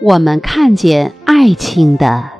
我们看见爱情的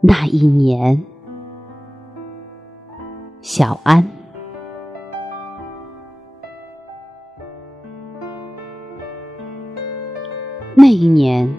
那一年，小安。那一年，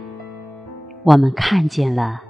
我们看见了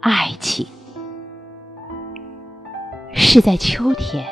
爱情，是在秋天，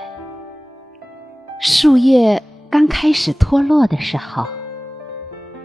树叶刚开始脱落的时候。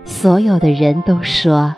所有的人都说：“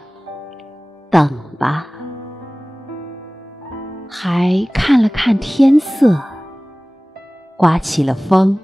等吧。”还看了看天色，刮起了风，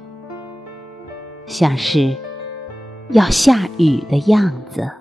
像是要下雨的样子。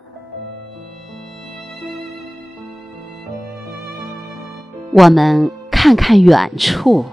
我们看看远处，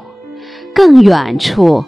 更远处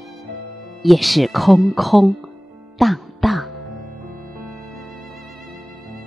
也是空空荡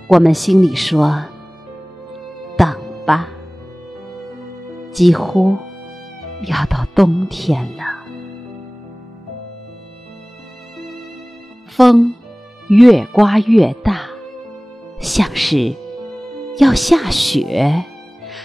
我们心里说：“等吧，几乎要到冬天了。”风越刮越大，像是要下雪。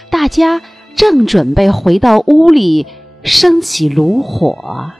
大家正准备回到屋里升起炉火，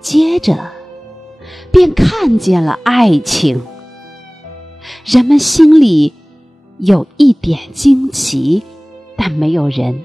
接着便看见了爱情。人们心里有一点惊奇，但没有人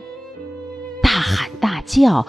大喊大叫，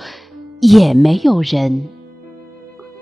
也没有人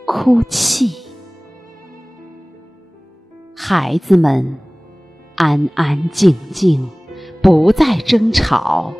哭泣。孩子们安安静静，不再争吵。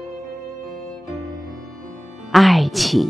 爱情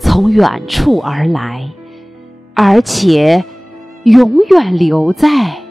从远处而来，而且永远留在。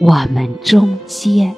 我们中间。